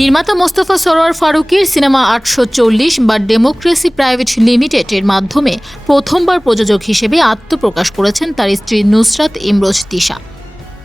নির্মাতা মোস্তফা সরোয়ার ফারুকের সিনেমা আটশো চল্লিশ বা ডেমোক্রেসি প্রাইভেট লিমিটেডের মাধ্যমে প্রথমবার প্রযোজক হিসেবে আত্মপ্রকাশ করেছেন তার স্ত্রী নুসরাত ইমরোজ তিশা।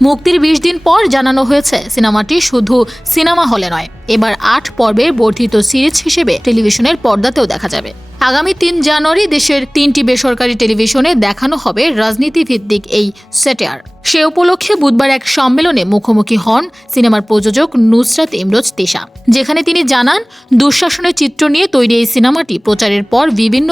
মুক্তির বিশ দিন পর জানানো হয়েছে, সিনেমাটি শুধু সিনেমা হলে নয়, এবার আট পর্বের বর্ধিত সিরিজ হিসেবে টেলিভিশনের পর্দাতেও দেখা যাবে। আগামী তিন জানুয়ারি দেশের তিনটি বেসরকারি টেলিভিশনে দেখানো হবে রাজনীতি ভিত্তিক এই সেটেয়ার। সে উপলক্ষে বুধবার এক সম্মেলনে মুখোমুখি হন সিনেমার প্রযোজক নুসরাত ইমরোজ তিশা, যেখানে তিনি জানান, দুঃশাসনের চিত্র নিয়ে তৈরি এই সিনেমাটি প্রচারের পর বিভিন্ন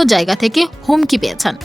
জায়গা থেকে হুমকি পেয়েছেন।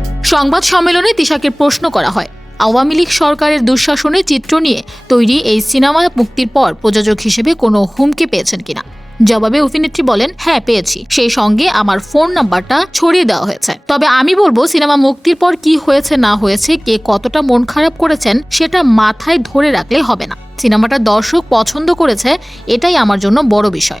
সংবাদ সম্মেলনে তিশাকে প্রশ্ন করা হয়। আওয়ামী লীগ সরকারের দুঃশাসনের চিত্র নিয়ে তৈরি এই সিনেমা মুক্তির পর প্রযোজক হিসেবে কোনো হুমকি পেয়েছেন কিনা? জবাবে অভিনেত্রী বলেন হ্যাঁ পেয়েছি। সেই সঙ্গে আমার ফোন নাম্বারটা ছড়িয়ে দেওয়া হয়েছে। তবে আমি বলব, সিনেমা মুক্তির পর কি হয়েছে, না হয়েছে, কে কতটা মন খারাপ করেছেন, সেটা মাথায় ধরে রাখলে হবে না। সিনেমাটা দর্শক পছন্দ করেছে, এটাই আমার জন্য বড় বিষয়।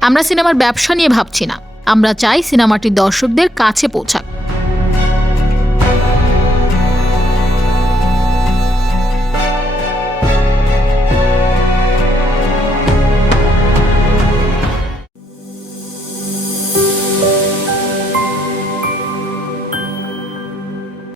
আমরা সিনেমার ব্যবসা নিয়ে ভাবছি না। আমরা চাই সিনেমাটি দর্শকদের কাছে পৌঁছাক।